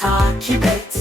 takip et.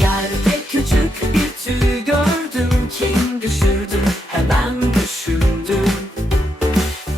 Yerde küçük bir tüy gördüm. Kim düşürdü? Hemen düşündüm.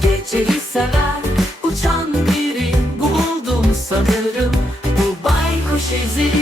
Geceli sever uçan biri Buldum sanırım. Bu baykuş izi.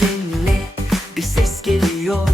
Dinle bir ses geliyor.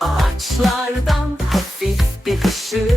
Ağaçlardan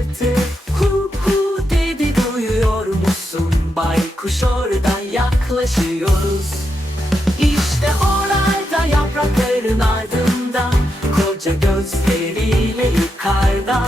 hışırtı Hu hu dedi duyuyor musun? Baykuş orada yaklaşıyoruz. İşte orada yaprakların ardında Koca gözleriyle yukarıda.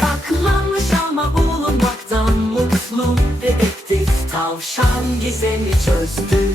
Saklanmış ama bulunmaktan mutlu Dedektif tavşan gizemi çözdü.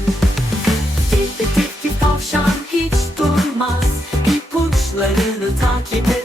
Dedektif tavşan hiç durmaz İpuçlarını takip Bir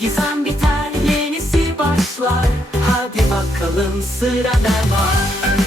gizem biter yenisi başlar. Hadi bakalım sırada var